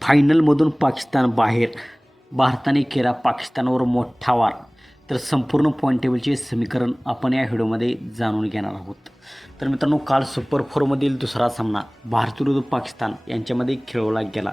फायनलमधून पाकिस्तान बाहेर. भारताने केला पाकिस्तानवर मोठा वार. तर संपूर्ण पॉईंट टेबलचे समीकरण आपण या व्हिडिओमध्ये जाणून घेणार आहोत. तर मित्रांनो काल सुपर फोरमधील दुसरा सामना भारत विरुद्ध पाकिस्तान यांच्यामध्ये खेळवला गेला.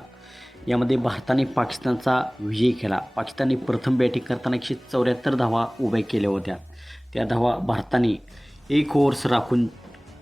यामध्ये भारताने पाकिस्तानचा विजय केला. पाकिस्तानने प्रथम बॅटिंग करताना एकशे चौऱ्याहत्तर धावा उभ्या केल्या होत्या. त्या धावा भारताने एक ओव्हर्स राखून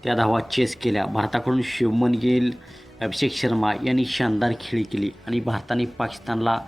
त्या धावा चेस केल्या. भारताकडून शिवमन गिल अभिषेक शर्मा यांनी शानदार खेळी केली आणि भारताने पाकिस्तानला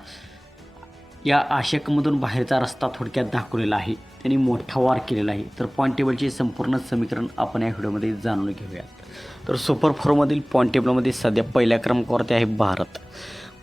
या आशेकमधून बाहेरचा रस्ता थोडक्यात दाखवलेला आहे. त्यांनी मोठा वार केलेला आहे. तर पॉईंट टेबलचे संपूर्ण समीकरण आपण या व्हिडिओमध्ये जाणून घेऊयात. तर सुपर फोरमधील पॉईंट टेबलमध्ये सध्या पहिल्या क्रमांकावरती आहे भारत.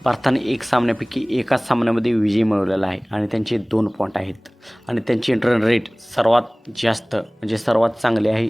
भारताने एक सामन्यापैकी एकाच सामन्यामध्ये विजय मिळवलेला आहे आणि त्यांचे दोन पॉईंट आहेत. आणि त्यांची रन रेट सर्वात जास्त म्हणजे सर्वात चांगले आहे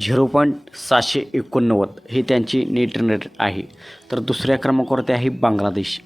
झिरो पॉईंट सहाशे एकोणनव्वद. हे त्यांची नेट रन रेट आहे. तर दुसऱ्या क्रमांकावरती आहे बांगलादेश.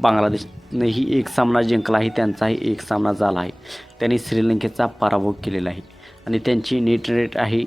बांगलादेशनेही एक सामना जिंकला आहे त्यांचाही एक सामना झाला आहे. त्यांनी श्रीलंकेचा पराभव केलेला आहे. आणि त्यांची नेट रेट आहे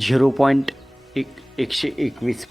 झिरो पॉईंट एक एकशे एकवीस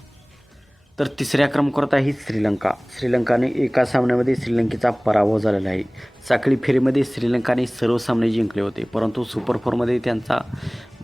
तर तिसऱ्या क्रमांकावर आहे श्रीलंका. श्रीलंकाने एका सामन्यामध्ये श्रीलंकेचा पराभव झालेला आहे. साखळी फेरीमध्ये श्रीलंकाने सर्व सामने जिंकले होते परंतु सुपर फोरमध्ये त्यांचा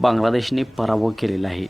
बांगलादेशने पराभव केलेला आहे.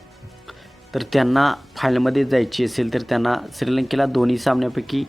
तर त्यांना फायनलमध्ये जायची असेल तर त्यांना श्रीलंकेला दोन्ही सामन्यापैकी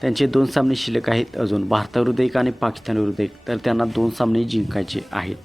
त्यांचे दोन सामने शिल्लक आहेत अजून भारताविरुद्ध एक आणि पाकिस्तानविरुद्ध एक. तर त्यांना दोन सामने जिंकायचे आहेत.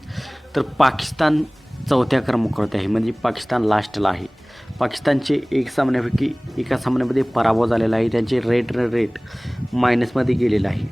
तर पाकिस्तान चौथ्या क्रमांकावरती आहे म्हणजे पाकिस्तान लास्टला आहे. पाकिस्तानचे एक सामन्यापैकी एका सामन्यामध्ये पराभव झालेला आहे. त्यांचे रेट रेट मायनसमध्ये गेलेलं आहे.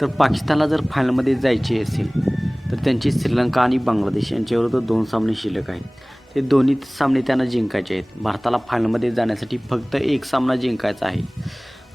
तर पाकिस्तानला जर फायनलमध्ये जायचे असेल तर त्यांची श्रीलंका आणि बांगलादेश यांच्याविरुद्ध दोन सामने शिल्लक आहेत. ते दोन्ही सामने त्यांना जिंकायचे आहेत. भारताला फायनलमध्ये जाण्यासाठी फक्त एक सामना जिंकायचा आहे.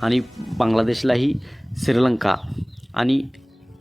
आणि बांगलादेशलाही श्रीलंका आणि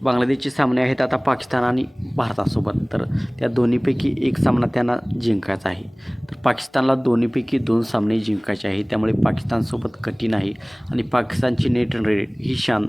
बांगलादेशचे सामने आहेत आता पाकिस्तान आणि भारतासोबत. तर त्या दोन्हीपैकी एक सामना त्यांना जिंकायचा आहे. तर पाकिस्तानला दोन्हीपैकी दोन सामने जिंकायचे आहे त्यामुळे पाकिस्तानसोबत कठीण आहे आणि पाकिस्तानची नेट रेट ही शान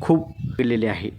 खूप गेलेली आहे.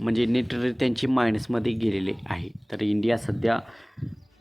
म्हणजे नेट रेट त्यांची मायनसमध्ये गेलेले आहे. तर इंडिया सध्या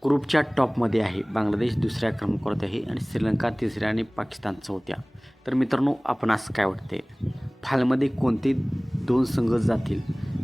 ग्रुपच्या टॉपमध्ये आहे. बांगलादेश दुसऱ्या क्रमांकावरती आहे आणि श्रीलंका तिसऱ्या आणि पाकिस्तान चौथ्या. तर मित्रांनो आपणास काय वाटते फालमध्ये कोणते दोन संघ जातील?